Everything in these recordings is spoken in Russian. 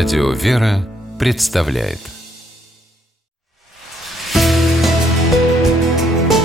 Радио «Вера» представляет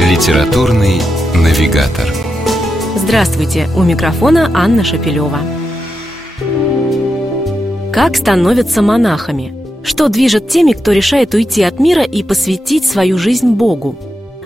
Литературный навигатор Здравствуйте! У микрофона Анна Шапилева. Как становятся монахами? Что движет теми, кто решает уйти от мира и посвятить свою жизнь Богу?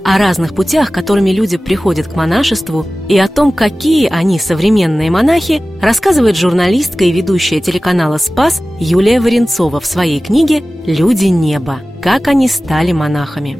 О разных путях, которыми люди приходят к монашеству, и о том, какие они современные монахи, рассказывает журналистка и ведущая телеканала «Спас» Юлия Варенцова в своей книге «Люди неба. Как они стали монахами».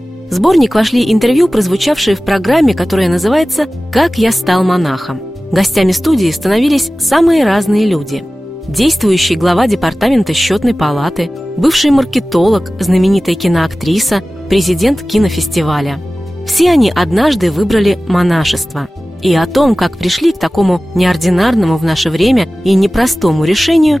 В сборник вошли интервью, прозвучавшие в программе, которая называется «Как я стал монахом». Гостями студии становились самые разные люди. Действующий глава департамента счетной палаты, бывший маркетолог, знаменитая киноактриса, президент кинофестиваля. Все они однажды выбрали монашество. И о том, как пришли к такому неординарному в наше время и непростому решению,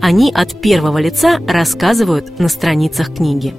они от первого лица рассказывают на страницах книги.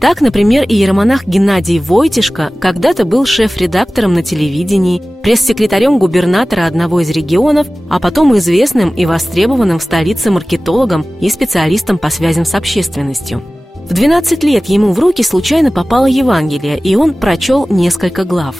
Так, например, иеромонах Геннадий Войтишко когда-то был шеф-редактором на телевидении, пресс-секретарем губернатора одного из регионов, а потом известным и востребованным в столице маркетологом и специалистом по связям с общественностью. В 12 лет ему в руки случайно попало Евангелие, и он прочел несколько глав.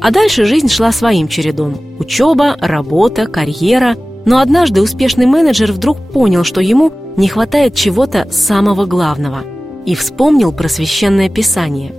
А дальше жизнь шла своим чередом. Учеба, работа, карьера. Но однажды успешный менеджер вдруг понял, что ему не хватает чего-то самого главного – и вспомнил про священное писание.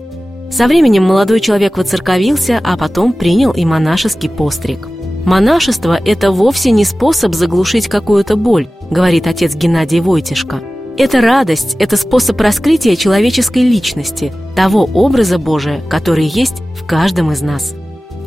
Со временем молодой человек воцерковился, а потом принял и монашеский постриг. «Монашество – это вовсе не способ заглушить какую-то боль», – говорит отец Геннадий Войтишко. «Это радость, это способ раскрытия человеческой личности, того образа Божия, который есть в каждом из нас».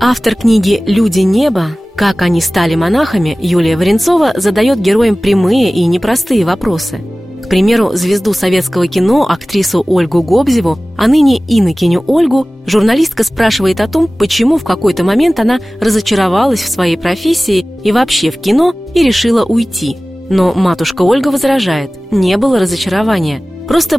Автор книги «Люди неба. Как они стали монахами» Юлия Варенцова задает героям прямые и непростые вопросы – к примеру, звезду советского кино, актрису Ольгу Гобзеву, а ныне инокиню Ольгу, журналистка спрашивает о том, почему в какой-то момент она разочаровалась в своей профессии и вообще в кино и решила уйти. Но матушка Ольга возражает, не было разочарования, просто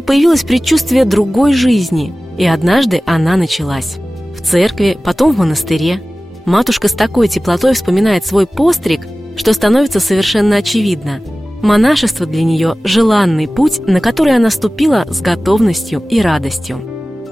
появилось предчувствие другой жизни, и однажды она началась. В церкви, потом в монастыре. Матушка с такой теплотой вспоминает свой постриг, что становится совершенно очевидно – Монашество для нее – желанный путь, на который она ступила с готовностью и радостью.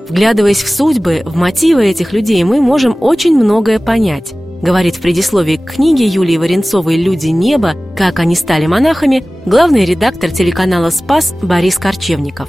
Вглядываясь в судьбы, в мотивы этих людей, мы можем очень многое понять, говорит в предисловии к книге Юлии Варенцовой «Люди неба. Как они стали монахами» главный редактор телеканала «Спас» Борис Корчевников.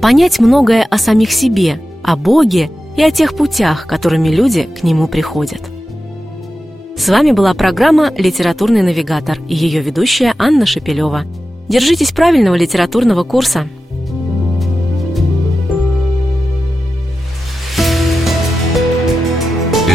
Понять многое о самих себе, о Боге и о тех путях, которыми люди к Нему приходят – с вами была программа «Литературный навигатор» и ее ведущая Анна Шепелева. Держитесь правильного литературного курса.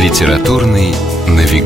«Литературный навигатор»